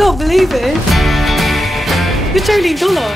can't believe it. You're Jolene Dollar.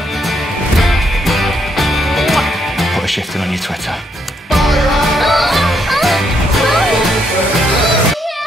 Put a shifting on your Twitter.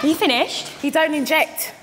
Are you finished? You don't inject.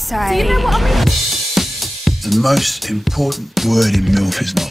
Sorry. Do you know what I mean? The most important word in MILF is not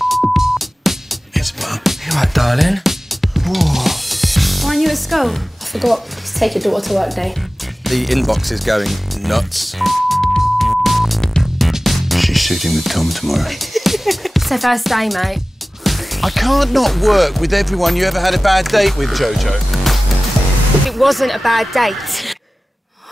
it's mum. You right, darling? Whoa. Why aren't you at school? I forgot to take your daughter to work day. The inbox is going nuts. She's shooting with Tom tomorrow. It's her first day, mate. I can't not work with everyone you ever had a bad date with, Jojo. It wasn't a bad date.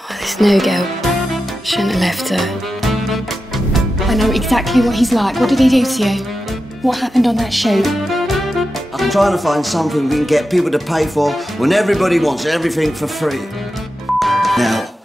Oh, this new girl shouldn't have left her. I know exactly what he's like. What did he do to you? What happened on that shoot? I'm trying to find something we can get people to pay for when everybody wants everything for free. Now,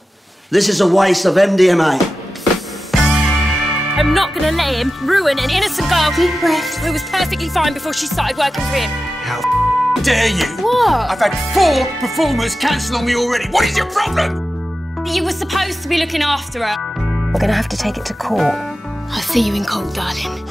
this is a waste of MDMA. I'm not going to let him ruin an innocent girl Deep breath. who was perfectly fine before she started working for him. How dare you? What? I've had four performers cancel on me already. What is your problem? You were supposed to be looking after her. We're gonna have to take it to court. I'll see you in court, darling.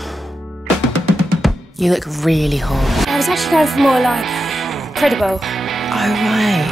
You look really hot. I was actually going for more like credible. Oh, right.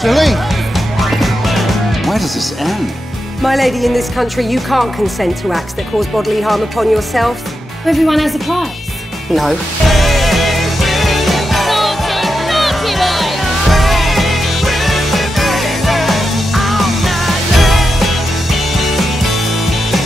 Jolene! Where does this end? My lady, in this country, you can't consent to acts that cause bodily harm upon yourself. Everyone has a price. No.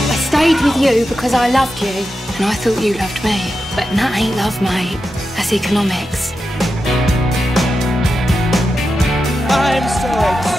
I stayed with you because I loved you. And I thought you loved me. But that ain't love, mate. That's economics. I'm so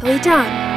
to be